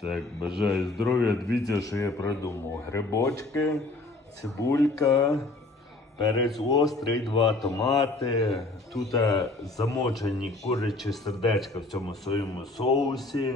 Так, бажаю здоров'я. Дивіться, що я придумав. Грибочки, цибулька, перець острий, два томати. Тут е, замочені курячі сердечка в цьому своєму соусі.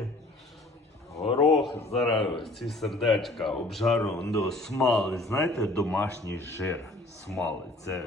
Горох, зараз ці сердечка обжару до смали. Знаєте, домашній жир смали. Це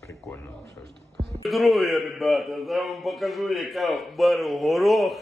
прикольно. Здоров'я, ребята. Зараз вам покажу, яка беру горох.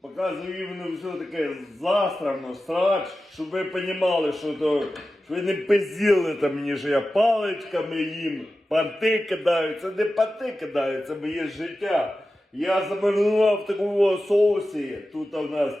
Показую іменно все таке застрано, срач, щоб ви розуміли, що то, що ви не пизділи там мені, що я паличками їм, панти кидаю, це не панти кидаю, це моє життя. Я замаринував такому соусі, тут у нас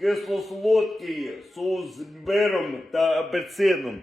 кисло-солодкий соус з імбиром та апельсином.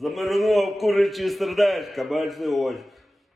Замаринував курячі сердечка, бачите, ось.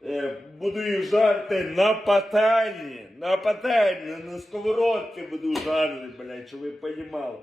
Е, буду їх жарити на пательні, на пательні, на сковородці буду жарити, блядь, щоб ви розуміли.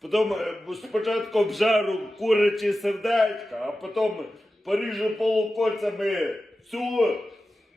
Потім е, спочатку обжару курячі сердечка, а потім поріжу полукольцями цю,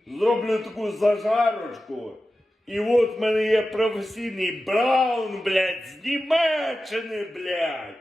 зроблю таку зажарочку. І от в мене є професійний браун, блядь, з Німеччини, блядь.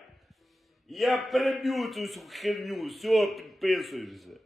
Я переб'ю цю херню, все, підписуйся.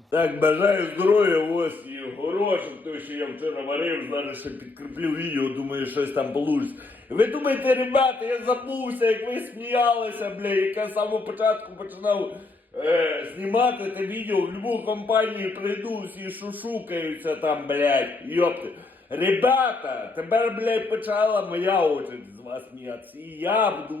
Так, бажаю здоров'я, ось і горошок, той, що я вчора варив, зараз ще підкріплю відео, думаю, щось там получиться. Ви думаєте, ребята, я забувся, як ви сміялися, бля, як я з самого початку починав е, знімати те відео, в любу компанію прийду, всі шушукаються там, блядь, йопти. Ребята, тепер, блядь, почала моя очередь з вас сміятися. І я буду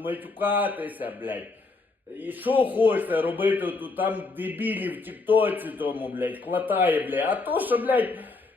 матюкатися, блядь. І що хочете робити тут там дебілів в тіктоці тому, блядь, хватає, блядь. А то, що, блядь,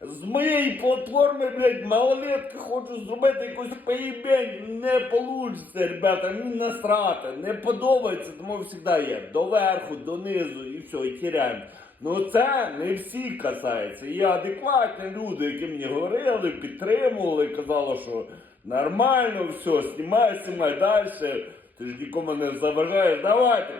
з моєї платформи, блядь, малолетки хочу зробити якусь поїбень, не получиться, ребята, мені насрати, не подобається, тому завжди є доверху, донизу і все, і тіряємо. Ну це не всі касається. Є адекватні люди, які мені говорили, підтримували, казали, що нормально, все, знімай, знімай далі. Ти ж нікому не заважаєш. Давайте,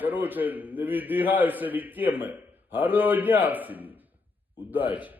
коротше, не відбігаюся від теми. Гарного дня всім. Удачі.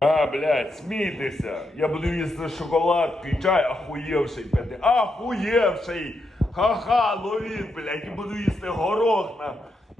А, блядь, смійтеся. Я буду їсти шоколад, пій чай, ахуєвший пити. Ахуєвший. Ха-ха, ловіть, блядь, і буду їсти горох на.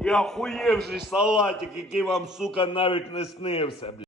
І ахуєвший салатик, який вам, сука, навіть не снився, блядь.